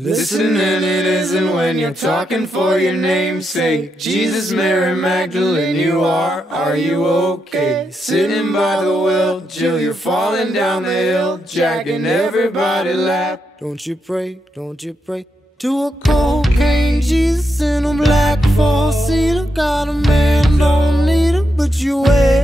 Listening it isn't when you're talking for your namesake. Jesus, Mary Magdalene, you are, are you okay? Sitting by the well, Jill, you're falling down the hill, jacking everybody lap. Don't you pray, don't you pray to a cocaine Jesus in a black four seater. Got a man, don't need him, but you wait.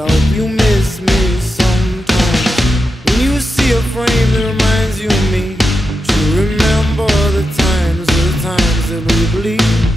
I hope you miss me sometimes. When you see a frame that reminds you of me, to remember the times, the times that we believe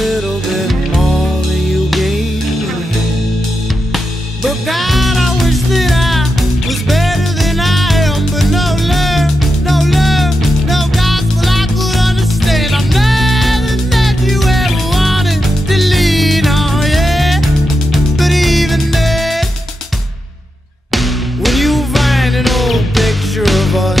an old picture of us,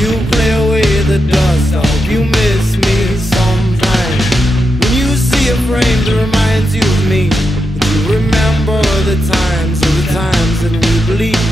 you clear away the dust. I hope you miss me sometimes. When you see a frame that reminds you of me, that you remember the times, of the times that we believe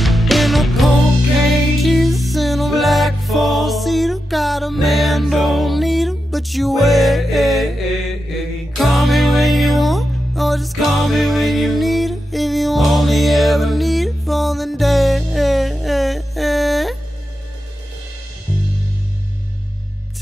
in a cocaine Jesus in a black four seater. Got a man, don't need him, but you wait.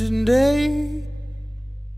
Today,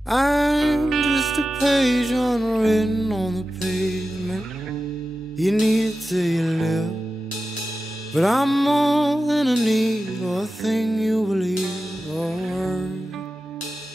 I'm just a page unwritten on the pavement. You need it till you live. But I'm more than a need or a thing you believe or a word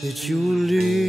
that you leave.